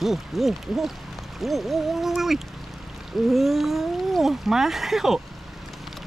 โอ้โหโอ้โหโอ้โหโอ้โหโอ้โหมาแล้ว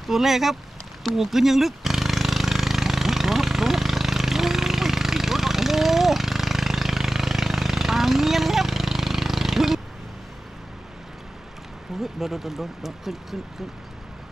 ตัวแรกครับ ตัวกึ้นยังลึกโอ้โหปลาเงียนครับอุ้ยโอ้ยโดนโดนโดนโดนโดนขึ้นขึ้นขึ้น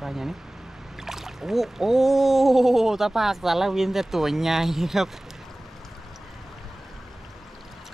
ปลาอย่างนี้โอ้โอ้ตาปากสารวินแต่ตัวใหญ่ครับ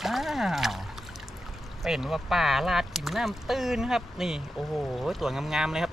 อ้าว เป็นว่าป่าลาดกินน้ำตื้นครับ นี่ โอ้โห ตัวงามๆเลยครับ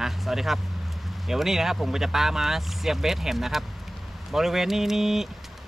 อะ สวัสดีครับ เดี๋ยววันนี้นะครับผมก็จะปลามาเสียบเบสแฮมนะครับ บริเวณนี้นี่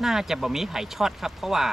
น่าจะบ่มีไผ่ช็อตครับ เพราะว่า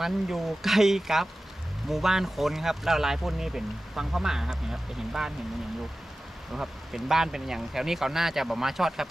มันอยู่ใกล้กับหมู่บ้านคนครับ แล้วลายพุ่นนี่เป็นฟังพม่าครับเห็นครับเห็นบ้านเห็นมันอย่างอยู่นะครับ เป็นบ้านเป็นอย่างแถวนี้เขาน่าจะบ่มาช็อตครับ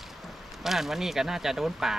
เพราะฉะนั้นวันนี้ก็น่าจะโดนป่า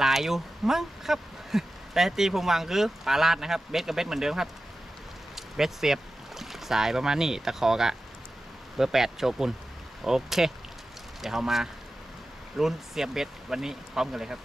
หลายอยู่มั้งครับ แต่ตีผมวางคือป่าลาดนะครับ เบสกับเบสเหมือนเดิมครับ เบสเสียบสายประมาณนี้ตะขอกะเบอร์แปดโชกุนโอเค เดี๋ยวเรามาลุ้นเสียบเบสวันนี้พร้อมกันเลยครับ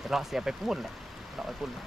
จะเลาะเสียบไปปุ้นแหละเลาะไปปุ้นเลย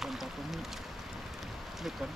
เป็นตัวตรงนี้ลึกก่อน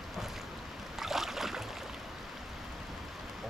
โอ้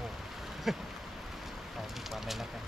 ใส่ดีกว่าเลยแล้วกัน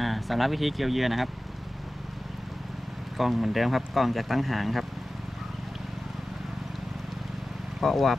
อ่าสำหรับวิธีเกี่ยวเยื่อนะครับ กล้องเหมือนเดิมครับ กล้องจากตั้งหางครับ เพราะว่า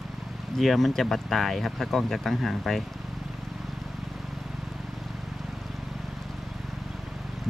เยื่อมันจะบัดตายครับ ถ้ากล้องจากตั้งหางไป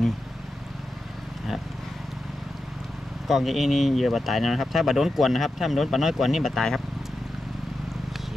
นี่ครับกล้องอย่างนี้นี่เยื่อบัดตายนะครับ ถ้าบัดโดนกวนนะครับ ถ้ามันโดนปลาน้อยกวนนี่บัดตายครับโอเค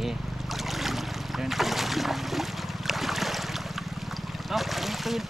เดินเนาะตื่น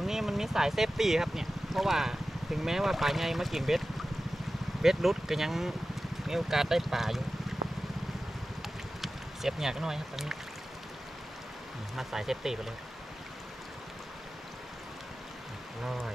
ผมนี่มันมีสายเซฟตี้ครับเนี่ย เพราะว่าถึงแม้ว่าปลาใหญ่มากินเบ็ด เบ็ดรุดก็ยังมีโอกาสได้ปลาอยู่ เสียบหยากหน่อยครับตอนนี้ มาสายเซฟตี้ไปเลยร้อย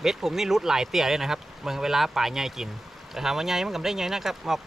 เบ็ดผมนี่รุดหลายเตี่ยเลยนะครับเมื่อเวลาปลาใหญ่กิน แต่ถามว่าใหญ่มันก็ได้ใหญ่นะครับหมอก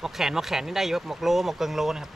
หมอกแขนหมอกแขนนี่ได้อยู่ครับหมอกโลหมอกเกิงโลนะครับ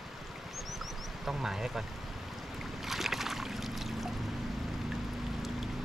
ต้องหมายไว้ก่อน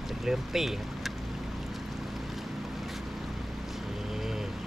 จุด เริ่มตีครับโอเค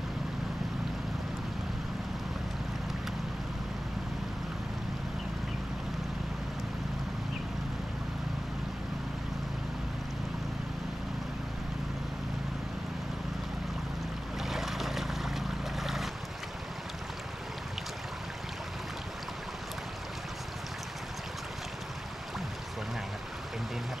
สวยงามครับ เป็นดินครับ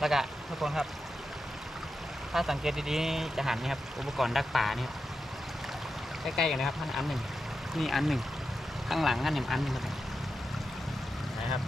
แล้วก็ทุก คนครับ ถ้าสังเกตดีๆจะหันนี่ครับ อุปกรณ์ดักป่านี่ครับใกล้ๆกันนะครับท่านอันหนึ่งนี่อันหนึ่งข้างหลังอันหนึ่งอันหนึ่งครับนะครับ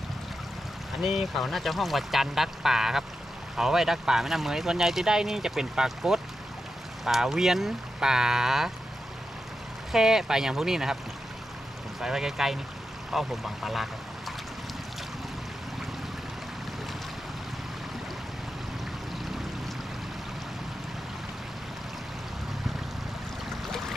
อันนี้เขาน่าจะห้องวัดจันดักป่าครับเขาไว้ดักป่าไม่น้ำเมยส่วนใหญ่ที่ได้นี่จะเป็นปลากดป่าเวียนป่าแค่ป่าอย่างพวกนี้นะครับผมใส่ไว้ใกล้ๆนี่พราะผมบังปลาลากครับ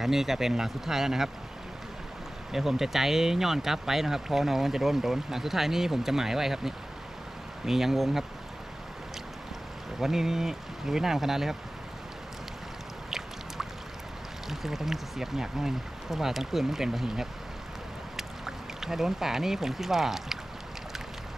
อันนี้ก็เป็นหลังสุดท้ายแล้วนะครับ เดี๋ยวผมจะใจย้อนกลับไปนะครับ พอน้องจะโดนโดนหลังสุดท้ายนี่ผมจะหมายไว้ครับนี่ มียังวงครับ วันนี้นี่ลุยน้ำขนาดเลยครับรู้สึกว่าต้องจะเสียบหยากหน่อยนะเพราะว่าตั้งปืนมันเป็นบะหินครับ ถ้าโดนป่านี่ผมคิดว่า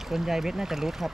ส่วนใหญ่เบ็ดน่าจะรุดครับ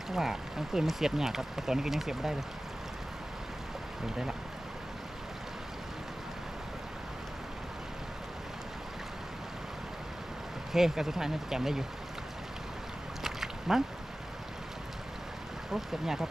เพราะว่าตั้งปืนมันเสียบหยากครับแต่ตอนนี้ก็ยังเสียบไม่ได้เลยเดี๋ยวได้ละ โอ เคการสุดท้ายน่าจะจำได้อยู่ มั้งโอ้เสียบยาครับ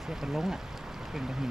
เสียเป็นลงอะ เป็นกระหิน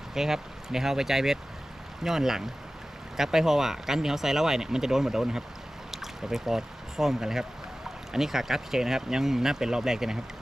โอเคครับ เดี๋ยวเราไปใจเบ็ดย้อนหลัง กลับไปพราะว่าการที่เขาใส่แล้วไว้เนี่ยมันจะโดนหมดโดนนะครับเดี๋ยวไปพอพร้อมกันเลยครับ อันนี้ขากลับเฉยนะครับ ยังน่าเป็นรอบแรกเลยนะครับ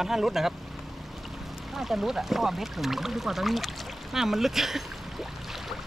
อะกันท่านรุดนะครับน่าจะรุดอะเพราะว่าเบ็ดผมดูกว่าตอนนี้หน้ามันลึก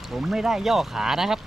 ผมไม่ได้ย่อขานะครับ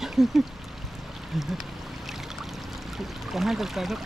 ผมให้กดใจครับ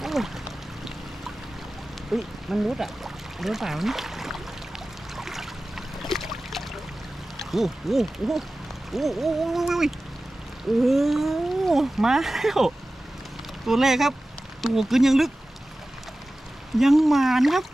โอ้ยเฮ้ยมันรุดอะเรือเปล่านี่โอ้โหโอ้โหโอ้โหโอ้โหโอ้โหโอ้โหมาแล้วตัวแรกครับ ตัวกึนยังลึก ยังหมานครับ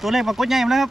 ตัวแรกปรากฏใหญ่มาแล้วครับ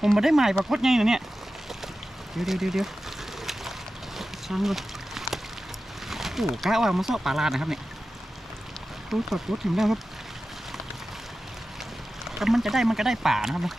ผมมาได้หมายปรากฏใหญ่เหรอเนี่ยเดี๋ยวเดี๋ยวเดี๋ยวเดี๋ยวช่างเลยโอ้กะว่ามาสอบปลาลาดนะครับเนี่ยตัวปรากฏเห็นแล้วครับถ้ามันจะได้มันก็ได้ป่านะครับนะ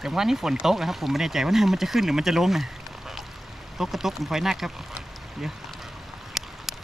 แต่ว่านี่ฝนตกนะครับ ผมไม่แน่ใจว่าน้ำมันจะขึ้นหรือมันจะลงนะตกกระตกไฟหนักครับ เดี๋ยว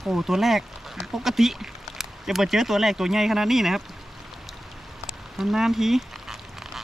โอ้ตัวแรกปกติ จะมาเจอตัวแรกตัวใหญ่ขนาดนี้นะครับ นานๆที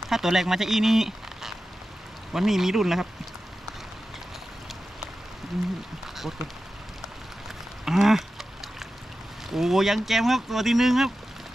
ถ้าตัวแรกมาจากอีนี่ วันนี้มีรุ่นแล้วครับกดกดอ่าโอ้ยังแจมครับตัวที่หนึ่งครับ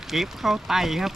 เก็บเข้าไตครับ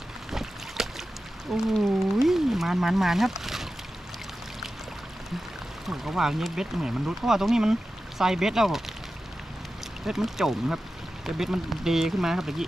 โอ้ยมานมานมานครับผมก็ว่าเนี้ยเบ็ดเหมือนมันรุดเพราะว่าตรงนี้มันใส่เบ็ดแล้ว เบ็ดมันจมครับแต่เบ็ดมันเดขึ้นมาครับตะกี้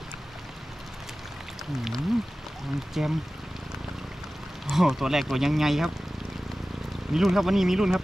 อืม ยังแจมโอ้ตัวแรกตัวยังไงครับ มีรุ่นครับวันนี้มีรุ่นครับ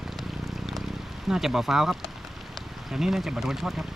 น่าจะบ่าฟ้าวครับแต่นี่น่าจะบ่าโดนช็อตครับ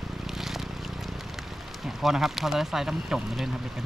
เนี่ยพอนะครับพอเราได้ใส่แล้วมันจมไปเลยครับเด็กกัน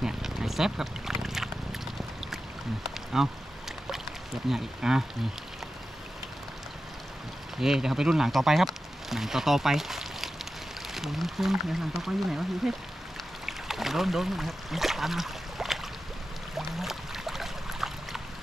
เนี่ยไอเซฟครับเอาเสียบเนี่อีกอะนี่เคเดี๋ยวเราไปรุ่นหลังต่อไปครับหลังต่อต่อไปโอ้ยเพื่อนเดี๋ยวหลังต่อไปอยู่ไหนวะอยู่เพ่โดนโดนนะครับตามมา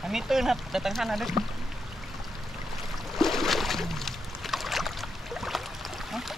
อันนี้ตื้นครับแต่ตั้งขั้นนะดึก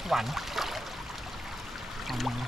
หวานหวานมา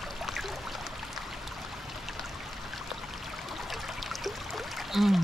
อืม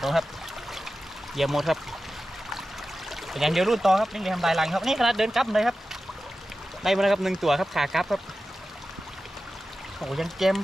โตครับเยี่ยบหมดครับอย่างเดียวรูดต่อครับนี่เลยทำลายหลังครับนี่ขนาดเดินกลับเลยครับ ได้มาแล้วครับหนึ่งตัวครับขากลับครับโอ้ยังเกม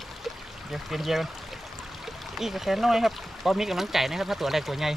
เดี๋ยวเปลี่ยนเยียกัน อีกแค่น้อยครับพอมีกำลังใจนะครับ ถ้าตัวแรกตัวใหญ่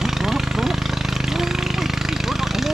อุ๊ยโดนครับโดนครับอุ๊ยโดนครับโอ้โห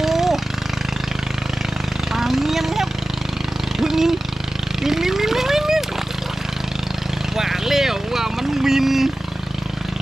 ปลาเมียนครับอุ๊ยมินมินมินมินมินมินมิน หวานเร็วว่ามันมิน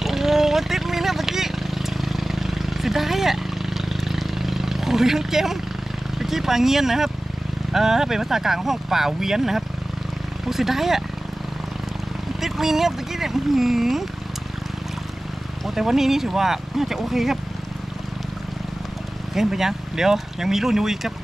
โอ้โหมันติดมินครับเมื่อกี้เสียดายอะโอ้ยยังเจมเมื่อกี้ปลาเงี ยนนะครับเอ่อถ้าเป็นภาษากลางของห้องป่าเวียนนะครับโอ้เสียดายอะติดมินครับเมื่อกี้เนี่ยหือโอ้แต่วันนี้นี่ถือว่าน่าจะโอเคครับเห็นไปยัง เดี๋ยวยังมีรุ่นอยู่อีกครับ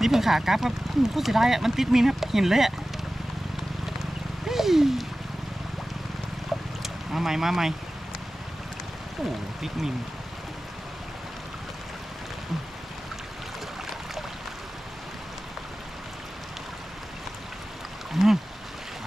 นี่เพิ่งขากราฟครับอื้เสียดายอะมันติดมินครับเห็นเลยอะมาใหม่มาใหม่โอ้ติดมิน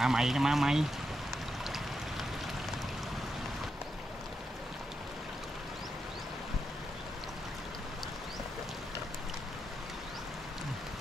มาใหม่จะมาใหม่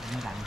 ไม่ดัง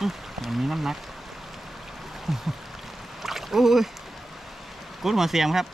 อืมมันมีน้ำหนักโอ้ยกุ้นหัวเสียมครับ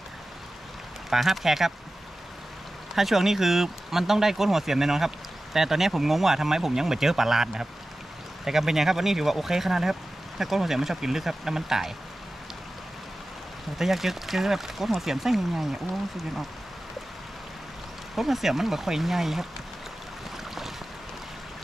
ป่าฮับแคครับ ถ้าช่วงนี้คือมันต้องได้กุ้นหัวเสียมแน่นอนครับ แต่ตอนนี้ผมงงว่าทำไมผมยังไม่เจอปลาลาดนะครับ แต่ก็เป็นยังครับวันนี้ถือว่าโอเคขนาดนะครับ ถ้าก้นหัวเสียมมันชอบกินลึกครับแล้วมันตายแต่อยากเจอเจอแบบก้นหัวเสียมไส้ใหญ่ๆอะโอ้สุดยอดออกก้นหัวเสียมมันแบบค่อยใหญ่ครับ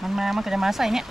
มันมามันก็จะมาใส่เนี่ย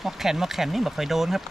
หมอกแขนหมอกแขนนี่แบบค่อยโดนครับ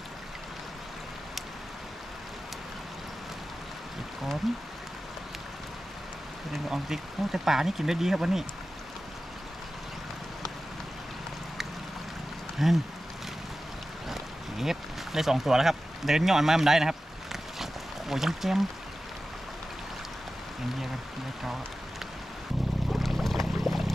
อีกพร้อมเดี๋ยวอองซิกโอ้แต่ป่านี่กินได้ดีครับวันนี้ นั่นเก็บได้สองตัวแล้วครับ เดินย่อนมามันได้นะครับ โอ้ยเจมเอ็นเดียกันได้เกาอะ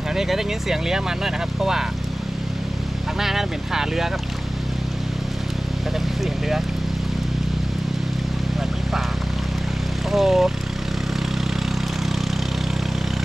แถวนี้ก็ได้ยินเสียงเลี้ยมันด้วยนะครับ เพราะว่าทางหน้านั่นเป็นท่าเรือครับ ก็จะมีเสียงเรือเหมือนมีฝาโอ้โห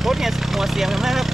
รถเนี่ยหัวเสียงเห็นไหมครับ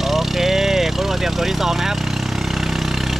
โอเคคุณหัวเสียงตัวที่สองนะครับ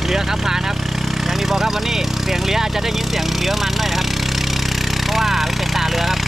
เรือครับผ่านครับ อย่างที่บอกครับวันนี้เสียงเรืออาจจะได้ยินเสียงเรือมันหน่อยนะครับ เพราะว่ามันเป็นตาเรือครับ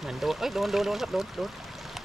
เหมือ นโดนเอ้ยโดนโดนโดนครับโดนโดน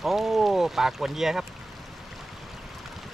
โอ้ปลากวนเหยียครับ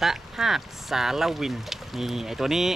ตะภาคสารวินนี่ไอตัวนี้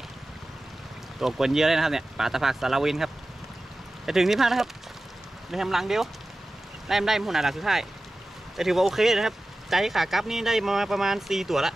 ตัวกวนเหยียเลยนะครับเนี่ยปลาตะภาคสารวินครับจะถึงที่ภาคนะครับได้ทำลังเดียวได้ไม่ได้หัวหน้าหลักคือค่ายแต่ถือว่าโอเคนะครับ ใจขากลับนี่ได้มาประมาณ 4 ตัวละ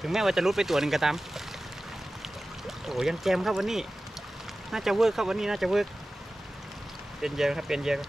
ถึงแม้ว่าจะรุดไปตัวหนึ่งก็ตามโอ้ยังแจมครับวันนี้ น่าจะ work ครับวันนี้น่าจะ work เป็นเยอะครับเป็นเยอะครับ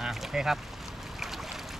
อ่าโอเคครับ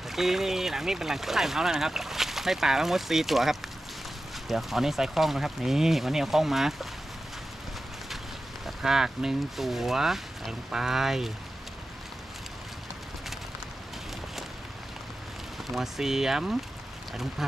เมื่อกี้นี่หลังนี้เป็นหลังไข่ของเขาแล้วนะครับได้ปลาทั้งหมดสี่ตัวครับ เดี๋ยวขอนี่ใส่ข้องนะครับ นี่วันนี้เอาข้องมาตะภาคหนึ่งตัวใส่ลงไป หัวเสียมใส่ลงไป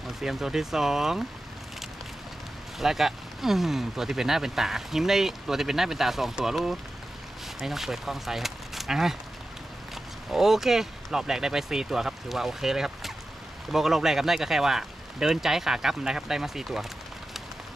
หัวเสียมตัวที่สองแล้วก็อื้อหือตัวที่เป็นหน้าเป็นตาหิมได้ตัวที่เป็นหน้าเป็นตาสองตัวลูก ให้ต้องเปิดกล้องไซครับอะโอเครอบแรกได้ไป4ตัวครับ ถือว่าโอเคเลยครับจะบอกว่ารอบแรกกับได้ก็แค่ว่า เดินใจขากลับนะครับ ได้มา4ตัวครับ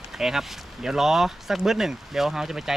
โอเคครับ เดี๋ยวรอสักเบิดหนึ่งเดี๋ยวเราจะไปใจ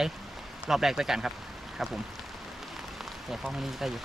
รอบแรกไปกันครับ ครับผมเดี๋ยวกล้องนี่ได้อยู่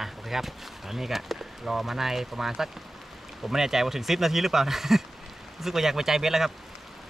อะโอเคครับตอนนี้ก็รอมาในประมาณสัก ผมไม่แน่ใจว่าถึงสิบนาทีหรือเปล่านะรู้สึกว่าอยากไปใจเบสแล้วครับ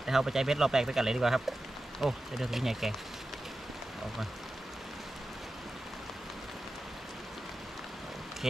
แต่เราไปใจเบสรอบแรกด้วยกันเลยดีกว่าครับ โอ้เดี๋ยวเดี๋ยวตัวนี้ใหญ่แกออกมาโอเค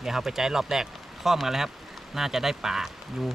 เดี๋ยวเราไปใจรอบแรกข้อมกันเลยครับ น่าจะได้ป่าอยู่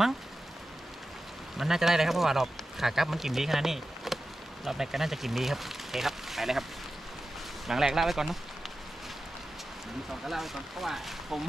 มั้งมันน่าจะได้เลยครับเพราะว่ารอบขากลับมันกินดีขนาดนี้รอบแรกก็น่าจะกินดีครับโอเคครับไปเลยครับ หลังแรกเล่าไว้ก่อนเนาะ มีสองก็เล่าไปก่อนเพราะว่าผม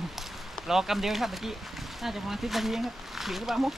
รอกำเดียวครับเมื่อกี้น่าจะประมาณสิบนาทีครับถือกระเปล่ามุก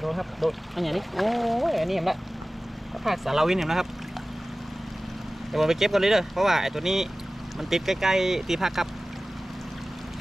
โดนครับโดนอันอย่างนี้โอ้ยอันนี้เห็นละภาคสารวินเห็นนะครับเดี๋ยวผมไปเก็บก่อนเลยเด้อเพราะว่าไอ้ตัวนี้มันติดใกล้ๆตีภาคครับ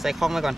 ใส่คลองไว้ก่อน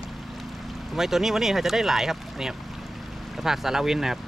ทำไมตัวนี้วันนี้ถ้าจะได้หลายครับเนี่ยครับตะภาคสารวินนะครับ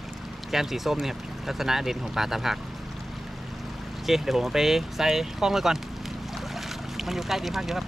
แก้มสีส้มเนี่ยครับลักษณะเด่นของปลาตะภาคโอเคเดี๋ยวผมเอาไปใส่คลองไว้ก่อน มันอยู่ใกล้ตีภาคอยู่ครับ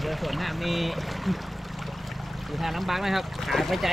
เดี๋ยวสวนน้ำนี่อยู่ทางน้ำบักนะครับ ขาไปใจ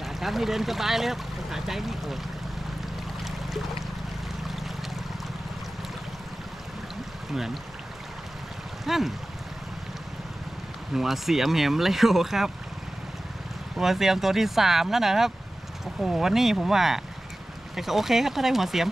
ขาครับนี่เดินสบายเลยครับขาใจนี่โอ้ยเหมือนนั่นหัวเสียมแหมเร็วครับ หัวเสียมตัวที่สามแล้วนะครับ โอ้โหวันนี้ผมว่าแต่ก็โอเคครับถ้าได้หัวเสียม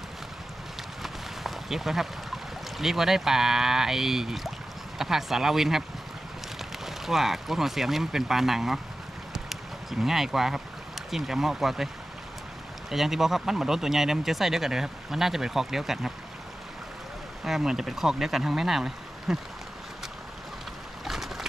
เก็บก่อนครับ ดีกว่าได้ปลาไอ ตะผักสารวินครับเพราะว่ากุ้งหัวเสียมนี่มันเป็นปลาหนังเนาะกินง่ายกว่าครับกินกับหมาะกว่าเลยแต่อย่างที่บอกครับมันเหมือนโดนตัวใหญ่เลยมันเจอไส้เดียวกันเลยครับมันน่าจะเป็นคอกเดียวกันครับอ่าเหมือนจะเป็นคอกเดียวกันทั้งแม่น้ำเลย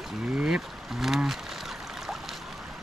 จีบอ่า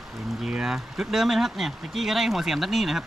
เป็นเหยื่อจุดเดิมเลยครับเนี่ยตะกี้ก็ได้หัวเสียมด้านนี้นะครับ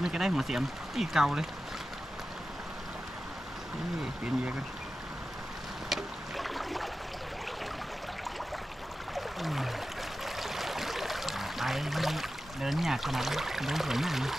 นี่ก็ได้หัวเสียมอีเก่าเลยนี่เปลี่ยนเหยื่อกันอืม ไปเดินยากขนาดเดินสวนหน้านี่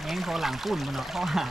แม่งพอหลังพุ่นมันเนาะเพราะว่า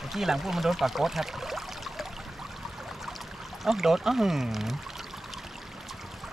ตะกี้หลังพุ่นมันโดนปลากดครับเอ้โดนอ้อ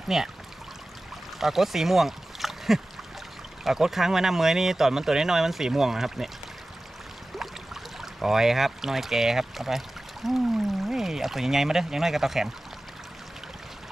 เนี่ยปลากดสีม่วงปลากดค้างไว้น้ำเมยนี่ตอนมันตัวน้อยๆมันสีม่วงนะครับเนี่ยปล่อยครับน้อยแกครับเอาไปเอาตัวใหญ่ๆมาเด้อยังน้อยก็ตาแขน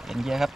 เห็นเยอะครับ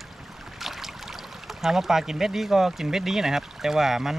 ามว่าปลากินเบ็ดดีก็กินเบ็ดดีนะครับ แต่ว่ามัน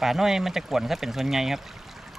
ป่าน้อยมันจะกวนถ้าเป็นส่วนใหญ่ครับ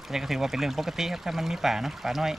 แต่ก็ถือว่าเป็นเรื่องปกติครับถ้ามันมีป่าเนาะป่าน้อย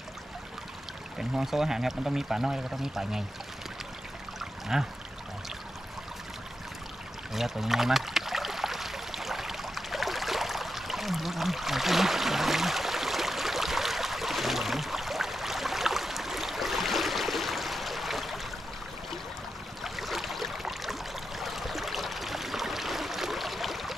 เป็นห่วงโซ่อาหารครับมันต้องมีป่าน้อยแล้วก็ต้องมีป่าใหญ่อะไปเอาตัวใหญ่มา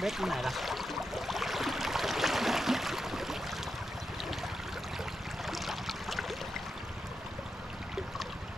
เบ็ดอยู่ไหนล่ะ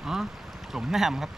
อ๋อจมน้ำครับ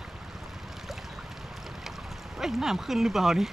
เฮ้ย น้ำ ขึ้นหรือเปล่านี่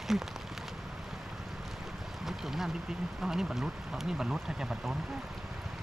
ไม่จมน้ำปิ๊กๆต้องอันนี้บรรลุต้องอันนี้บรรลุถ้าจะบรรลุ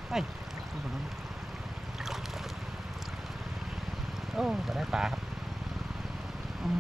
เฮ้ยนี่บรรลุโอ้จะได้ปลาครับอื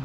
ม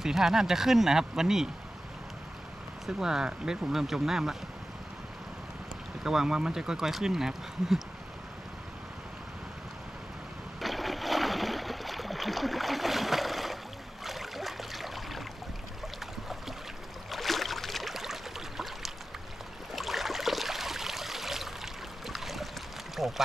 สีท่าน้ำจะขึ้นนะครับ วันนี้ซึ่งว่าเบ็ดผมเริ่มจมน้ำละแต่ก็หวังว่ามันจะค่อยๆขึ้นนะครับ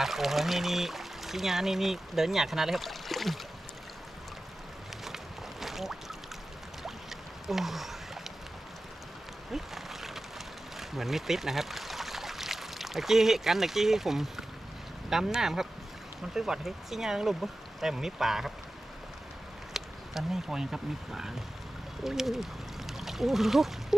าโอ้โหนี่นี่ขี้ยานี่นี่เดินหยาขนาดเลยครับเหมือนไม่ติดนะครับตะกี้กันตะกี้ผมดำน้ำครับ มันไปวัดให้ขี้ยาทั้งลุมปะแต่ผมมีป่าครับกันนี่พอยังครับมีป่าเลย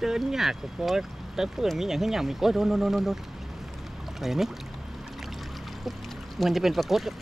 เดินหยากกว่าพอแต่เปื่อนมีอย่างขึ้นอย่างมีโอ้ยโดนโดนโดนโดน ไปนี่ปุ๊บเหมันจะเป็นปรากฏครับ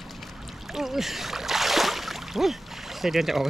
อุ๊ยอุ๊ยใส่เดือนจะออก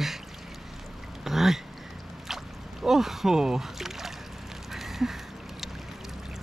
อ้ายโอ้โห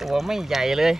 ตัวไม่ใหญ่เลย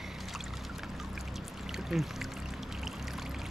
อืม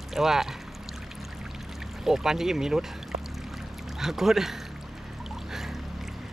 แต่ว่า โอ้ปันที่อิ่มมีรุดปรากฏ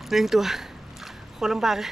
หนึ่งตัวโคนลำบากเลย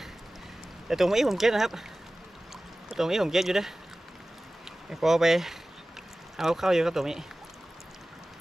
แต่ตัวนี้ผมเก็ตนะครับ ตัวนี้ผมเก็ตอยู่เด้อ พอไปเอาเข้าอยู่ครับตัวนี้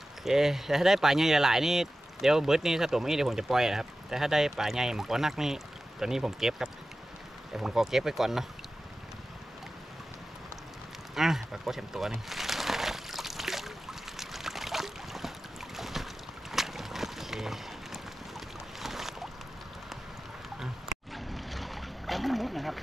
โอเคแต่ถ้าได้ปลาใหญ่หลายๆนี่เดี๋ยวเบิร์ดนี่ถ้าตัวนี้เดี๋ยวผมจะปล่อยนะครับ แต่ถ้าได้ปลาใหญ่ผมก็นักนี่ตัวนี้ผมเก็บครับเดี๋ยวผมขอเก็บไปก่อนเนาะอะปลาโคตรเต็มตัวนี่โอเคอะจำไม่มุดนะครับ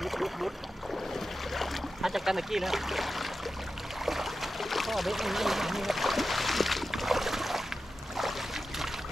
มุดมุดมุด มาจากกันตะกี้แล้วก็เบ็ดนี่นี่ครับ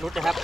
รุดนะครับ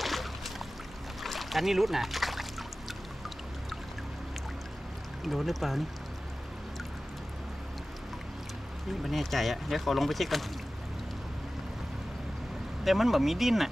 กันนี่รุดนะโดนหรือเปล่านี่นี่ไม่แน่ใจอะเดี๋ยวขอลงไปเช็คกันแต่มันแบบมีดิ้นอะ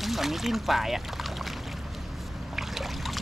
มันแบบมีดิ้นฝ่ายอะ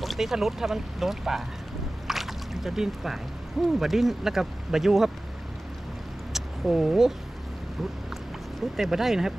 ปกติถ้ารุดถ้ามันโดนป่ามันจะดิ้นฝ่ายโอ้ บดิ้นแล้วกับบายูครับ โอ้โหรุดรุดแต่บาได้นะครับ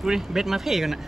ดูดิเบ็ดมาเพ่กันนะ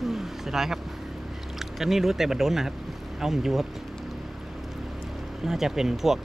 อืมเสียดายครับกันนี่รู้แต่บาโดนนะครับ เอาผมอยู่ครับ น่าจะเป็นพวก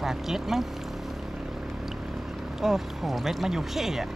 ปลาเก็ตมั้ง โอ้โห เบ็ดมาอยู่เพ่อะ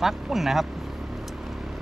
ฟักปุ่นนะครับ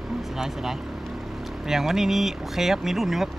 อืมเสียดายเสียดายแต่ อย่างวันนี้นี่โอเคครับ มีรุ่นอยู่ครับ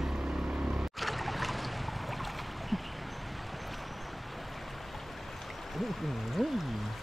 โอ้โห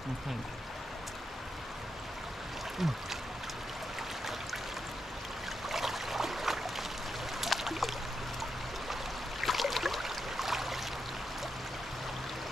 มันแข็ง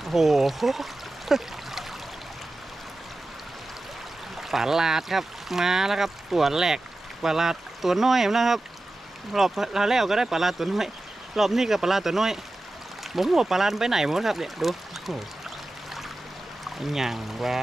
โอ้โหปลาลาดครับ มาแล้วครับ ตัวแหลก ปลาลาดตัวน้อยนะครับรอบลาแล้วก็ได้ปลาลาดตัวน้อยรอบนี้ก็ปลาลาดตัวน้อยผมว่าปลาลาดไปไหนหมดครับเนี่ยดูโอ้โหอหย่างวะ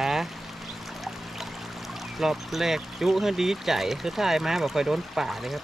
รอบแรกจุให้ดีใจคือถ่ายมาแบบคอยโดนป่าเลยครับ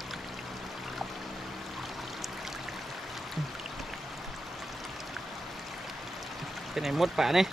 เป็นไหนหมดป่าเนี่ย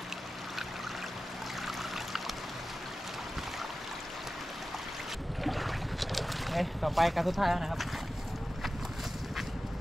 เอ้ยต่อ ไปการสุดท้ายแล้วนะครับ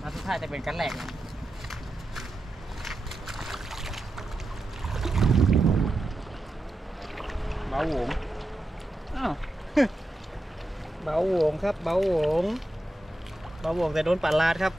การสุดท้ายจะเป็นการแหลกนะเบาหวงอ้าวเบาหวงครับเบาหวงเบาหวงแต่โดนปลาลาดครับ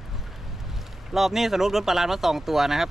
รอบนี้สรุปโดนปลาลาดมาสองตัวนะครับ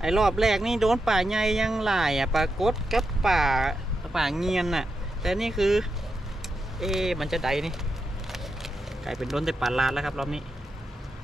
ไอ้รอบแรกนี่โดนป่าใหญ่ยังหลายอะปลากดกับป่าป่าเงียนอะ แต่นี่คือ เอ๊มันจะใดนี่กลายเป็นโดนแต่ป่าลาดแล้วครับรอบนี้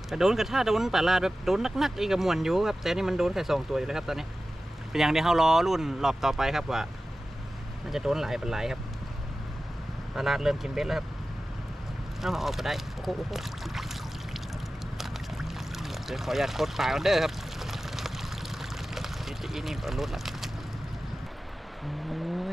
แต่โดนกระท่าโดนป่าลาดแบบโดนนักๆอีกกับมวนอยู่ครับ แต่นี่มันโดนแค่สองตัวอยู่เลยครับตอนนี้ เป็นอย่างเดียวเขารอรุ่นรอบต่อไปครับว่า มันจะโดนหลายเป็นหลายครับปลาลาดเริ่มกินเบ็ดแล้วครับเอาออกไปได้โอ้โหเดี๋ยวขออนุญาตกดฝาออเดอร์ครับอีนี่ปลาลุดละโอ้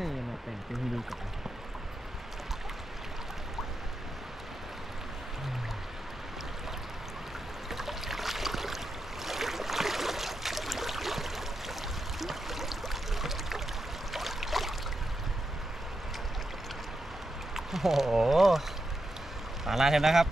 ยมาแต่งเป็นให้ดูก่อน ปลาลาเห็นนะครับ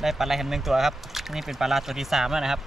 ได้ปลาลาเห็นหนึ่งตัวครับ นี่เป็นปลาลาตัวที่สามแล้วนะครับ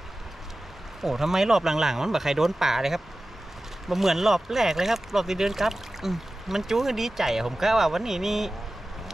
โอ้ทำไมรอบหลังๆ มันแบบใครโดนป่าเลยครับมันเหมือนรอบแรกเลยครับ รอบที่เดินครับอืมันจู้ดีใจผมก็ว่าวันนี้นี่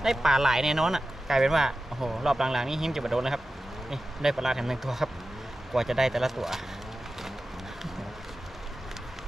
ได้ป่าหลายแน่นอนอะ กลายเป็นว่าโอ้โหรอบหลังๆนี่หิมจะมาโดนนะครับนี่ได้ปลาลาแถมหนึ่งตัวครับ กว่าจะได้แต่ละตัว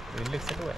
หรือลึกซะด้วย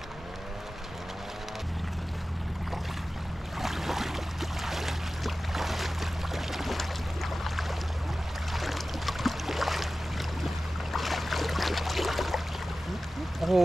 โอ้โห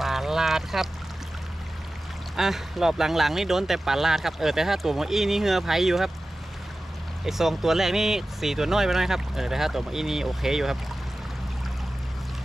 ปลาลาดครับ อบหลังๆนี่โดนแต่ปลาลาดครับเออแต่ถ้าตัวมออี้นี่เฮือไพอยู่ครับไอ้สองตัวแรกนี่สี่ตัวน้อยไปหน่อยครับเออแต่ถ้าตัวมออี้นี่โอเคอยู่ครับ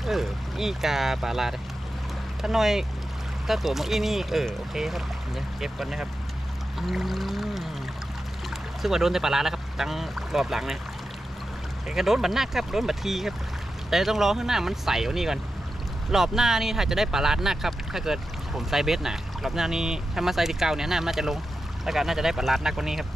เอออีกาปลาลาดถ้าน้อยถ้าตัวมออี้นี่เออโอเคครับเดี๋ยวเก็บก่อนนะครับอซึ่งว่าโดนแต่ปลาลาดแล้วครับตั้งรอบหลังเนี่ยแต่ก็โดนบันนักครับโดนบัดทีครับ แต่ต้องรอข้างหน้ามันใสกว่านี้ก่อนรอบหน้านี่ถ้าจะได้ปลาลาดนักครับ ถ้าเกิด ผมใส่เบสนะรอบหน้านี่ถ้ามาใส่ที่เก่าเนี่ยน้ำน่าจะลงแล้วก็น่าจะได้ปลาลาดนักกว่านี้ครับ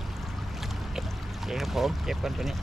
โอเคครับผมเก็บก่อนตัวนี้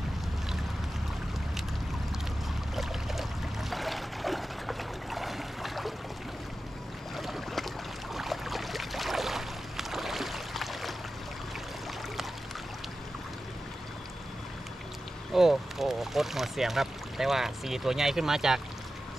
โอ้โหโคตรหัวเสียงครับ แต่ว่าสี่ตัวใหญ่ขึ้นมาจาก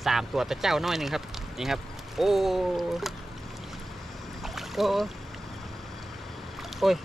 สามตัวแต่เจ้าน้อยหนึ่งครับ นี่ครับ โอ้ โอ้โอ้ย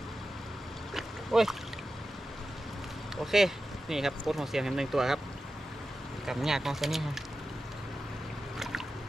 โอ้ยโอเค นี่ครับโคตรหัวเสียงแถมหนึ่งตัวครับกับหยากของตัวนี้ครับ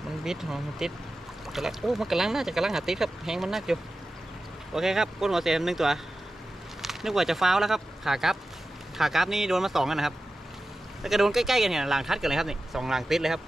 มันบิดของมันติดกำลังโอ้มันกำลังน่าจะกำลังหาติดครับแหงมันนักอยู่โอเคครับโคตรหัวเสียงแถมหนึ่งตัวนึกว่าจะฟ้าวแล้วครับ ขากลับขากราฟนี่โดนมาสองกันนะครับแล้วก็โดนใกล้ๆกันเนี่ยหลังทัดกันเลยครับนี่สองหลังติดเลยครับ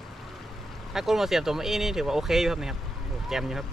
ถ้าก้นมาเสียบตัวมาเอ้นี่ถือว่าโอเคอยู่ครับนี่ครับโอ้แจมอยู่ครับ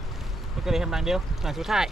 นี่ก็เลยทำหลังเดียวหลังสุดท้าย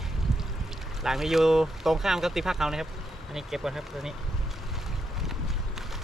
หลังนี้อยู่ตรงข้ามกับตีพักเขานะครับอันนี้เก็บก่อนครับตัวนี้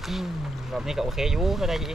อืมรอบนี้ก็โอเคอยู่ก็ได้อยี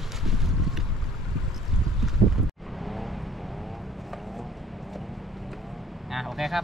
อะโอเคครับ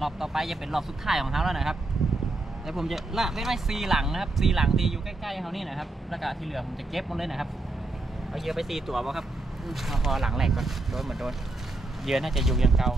รอบต่อไปจะเป็นรอบสุดท้ายของเขาแล้วนะครับเดี๋ยวผมจะละไม่ไว้ซีหลังนะครับซีหลังที่อยู่ใกล้ๆเขานี่นะครับแล้วก็ที่เหลือผมจะเก็บหมดเลยนะครับเอาเยื่อไปซีตัวบ่ครับเอาพอหลังแหลกก่อนโดนเหมือนโดน เหยื่อน่าจะอยู่อยังเก่า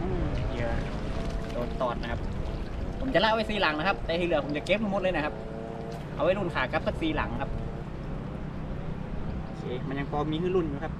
อืมเหยื่อโดนตอดนะครับ ผมจะละไว้ซีหลังนะครับ แต่ที่เหลือผมจะเก็บหมดเลยนะครับ เอาไว้รุ่นขากับสักสีหลังครับโอเคมันยังพอมีให้รุ่นอยู่ครับ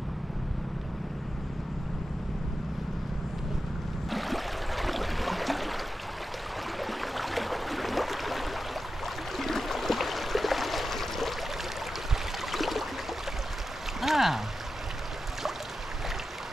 อ้าว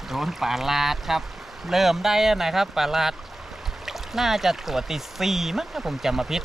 โดนป่าลาดครับ เริ่มได้นะครับป่าลาดน่าจะตัวตีสี่มั้งถ้าผมจำมาพิษ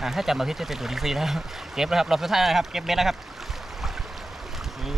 อ่าถ้าจำมาพิษจะเป็นตัวตีสี่แล้วเก็บแล้วครับรอบสุดท้ายแล้วครับ เก็บเบ็ดแล้วครับเอ้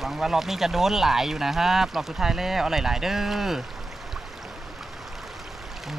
หวังว่ารอบนี้จะโดนหลายอยู่นะครับรอบสุดท้ายแล้วเอาหลายๆเด้อ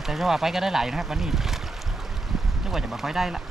แต่จะว่าไปก็ได้หลายนะครับวันนี้นึกว่าจะมาค่อยได้ละ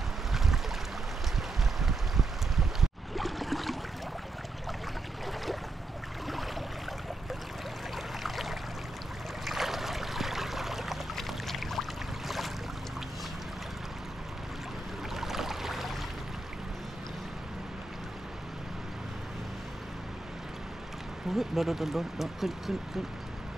อุ๊ยโดนโดนโดนโดนโดนขึ้นขึ้นขึ้น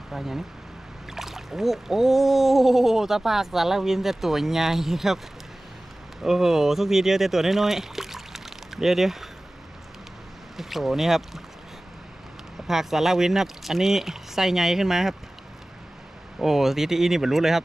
ไปอย่างนี้โอ้โอ้ตะปากสารวินแต่ตัวใหญ่ครับ โอ้โหทุกทีเดียวแต่ตัวน้อยๆเดี๋ยวเดี๋ยวโอ้โหนี่ครับตะปากสารวินครับ อันนี้ไส้ใหญ่ขึ้นมาครับ โอ้ทีทีนี่บรรลุเลยครับ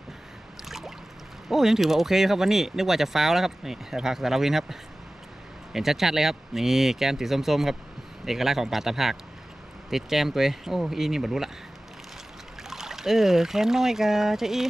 โอ้ยังถือว่าโอเคครับวันนี้นึกว่าจะฟ้าวแล้วครับนี่ตะปากสารวินครับ เห็นชัดๆเลยครับ นี่แก้มสีส้มๆครับ เอกลักษณ์ของป่าตะภาค ติดแก้มตัวองโอ้อีนี่บรรลุละเออแค่น้อยกะจะอี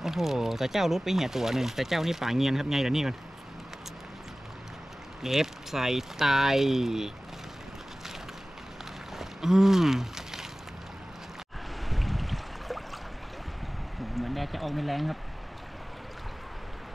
โอ้โหแต่เจ้ารุดไปเหี่ยตัวหนึ่งแต่เจ้านี่ป่าเงียนครับไงเดี๋ยวนี้ก่อนเก็บใส่ไตอืมเหมือนแดดจะออกไม่แรงครับ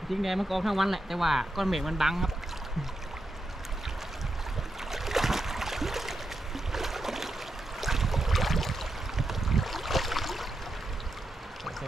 จริงแดดมันก็ออกทั้งวันแหละ แต่ว่าก้อนเมฆมันบังครับ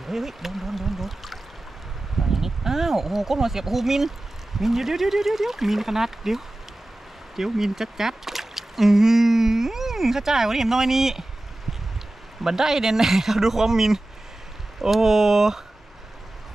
เฮ้ยเฮ้ยโดนโดนโดนโดนเอาอย่างนี้อ้าวโอ้โหก้นหัวเสียบโอ้มินมินเดี๋ยวเดี๋ยวเดี๋ยวเดี๋ยวมินขนาดเดี๋ยวเดี๋ยวมินจัดจัดอืมเข้าใจวันนี้เห็นน้อยนี่บันได้เด่นๆครับดูความมิน โอ้โห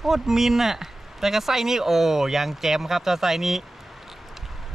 โคตรมินอะแต่กระไส้นี่โอ้ยังแจมครับถ้าไส้นี้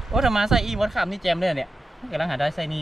โอ้ถ้ามาไส้อีวัดขามนี่แจมเลยเนี่ยกำลังหาได้ไส้นี้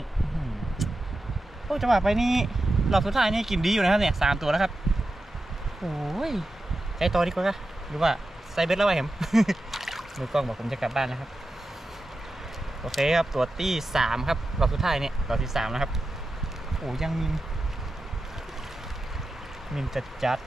โอ้จังหวะไปนี่รอบสุดท้ายนี่กินดีอยู่นะครับเนี่ยสามตัวแล้วครับโอ้ยใจต่อดีกว่าค่ะหรือว่า ใส่เบ็ดแล้วไว้เห็มมือกล้องบอกผมจะกลับบ้านนะครับ โอเคครับ ตัวที่สามครับรอบสุดท้ายเนี่ยรอบที่สามนะครับ โอ้ยังมิน มินจัดจัด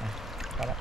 อ่ก็แล้ว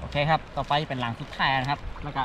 โอเคครับ ต่อไปเป็นหลังสุดท้ายนะครับ แล้วก็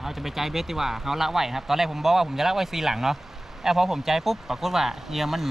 เราจะไปใจเบสดีกว่าเขาละไว้ครับ ตอนแรกผมบอกว่าผมจะละไว้ซีหลังเนาะ แล้วพอผมใจปุ๊บปรากฏว่าเหยื่อมัน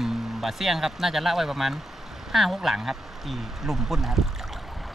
บาเสี่ยงครับ น่าจะละไว้ประมาณห้าหกหลังครับ ที่หลุมพุ่นนะครับ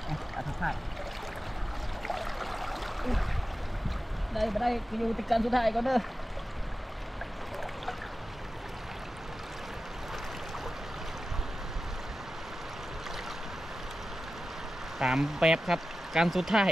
อะอาทิตย์ท้ายได้มาได้อยู่ติดกันสุดท้ายก็เด้อตามแบบครับ การสุดท้าย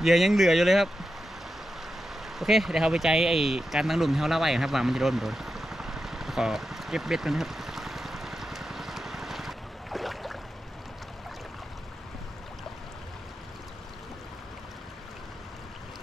เหยื่อยังเหลืออยู่เลยครับ โอเค เดี๋ยวเราไปใจไอ้การตั้งหลุมที่เขาละไว้ครับว่ามันจะโดนไม่โดนขอเก็บเบ็ดกันนะครับ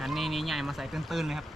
อันนี้นี่ใหญ่มาใส่ตื้นๆเลยครับ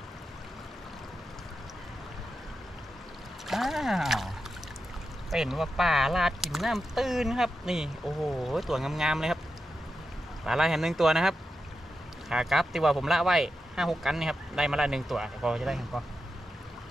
อ้าว เป็นว่าป่าลาดกินน้ำตื้นครับ นี่ โอ้โห ตัวงามๆเลยครับ ป่าลาดแหมหนึ่งตัวนะครับขากลับที่ว่าผมละไว้ห้าหกกันนี่ครับ ได้มาละหนึ่งตัวพอจะได้ครับพอ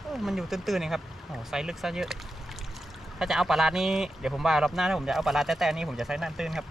โอ้มันอยู่ตื้นๆนี่ครับโอ้ไซส์ลึกซะเยอะ ถ้าจะเอาปลาลาดนี่เดี๋ยวผมว่ารอบหน้าถ้าผมจะเอาปลาลาดแต่ๆนี่ผมจะใส่น้ำตื้นครับ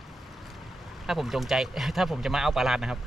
ถ้าผมจงใจ ถ้าผมจะมาเอาปลาลาดนะครับ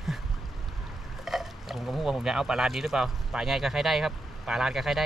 ผมก็พูดว่าผมจะเอาปลาลาดดีหรือเปล่าปลาใหญ่ก็ใครได้ครับปลาลาดก็ใครได้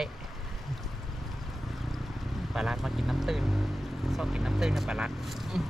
ปลาลาดมากินน้ำตื้นชอบกินน้ำตื้นครับปลาลาดอืม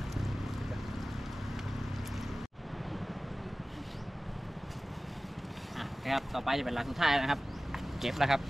อะครับต่อ ไปจะเป็นหลังสุดท้ายนะครับ เก็บแล้วครับ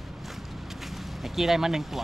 เมื่อกี้ได้มาหนึ่งตัว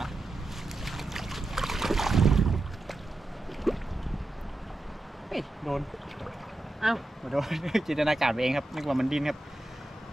เฮ้ยโดน เอ้าโดนจินตนาการไปเองครับนึกว่ามันดินครับ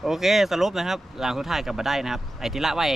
โอเคสรุปนะครับ หลังสุดท้ายกลับมาได้นะครับ ไอ้ที่ละไว้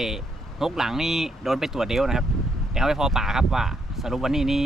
นกหลังนี่โดนไปตัวเดียวนะครับ เดี๋ยวเอาไปพอป่าครับว่า สรุปวันนี้นี่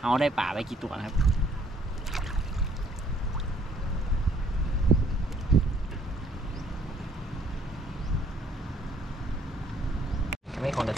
เฮเอาได้ป่าไปกี่ตัวนะครับ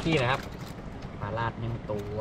ที่นะครับปลาลาดหนึ่งตัว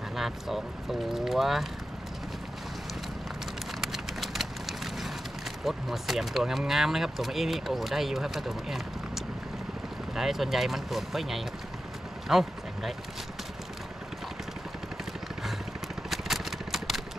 ปลาลาดสองตัวกดหัวเสียมตัวงามๆนะครับ ตัวเมียนี่โอ้ได้อยู่ครับถ้าตัวเมียได้ส่วนใหญ่มันตัวก็ใหญ่ครับ เอาใส่ไม่ได้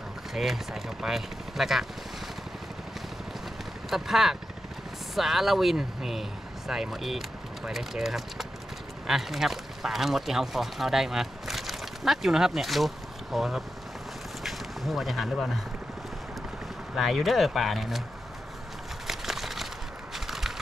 โอเคใส่เข้าไปแล้วก็ตะภาคสารวินนี่ ใส่หมออีไปได้เจอครับ อะนี่ครับป่าทั้งหมดที่เขาพอเอาได้มา นักอยู่นะครับเนี่ยดูพอครับหัวจะหันหรือเปล่านะหลายอยู่เด้อป่าเนี่ยเนอะ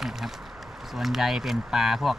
นี่ครับ ส่วนใหญ่เป็นปลาพวก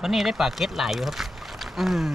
วันนี้ได้ปลาเก็ตหลายอยู่ครับ อืม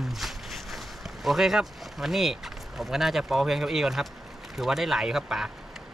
โอเคครับ วันนี้ผมก็น่าจะปอเพียงเก้าอี้ก่อนครับ ถือว่าได้หลายอยู่ครับป่า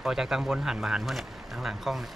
พอจากตังบนหันมาหันพวกเนี่ยทางหลังคล้องเนี่ย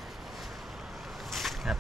ครับ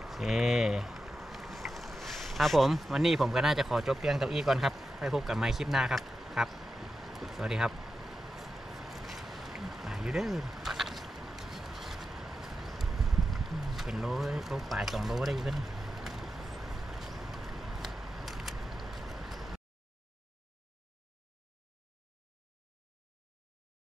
โอ เคครับผม วันนี้ผมก็น่าจะขอจบเพียงเก้าอี้ก่อนครับ ไปพบกันใหม่คลิปหน้าครับ ครับ สวัสดีครับป่าอยู่เด้อเป็นโลโลป่ายสองโลได้อยู่กัน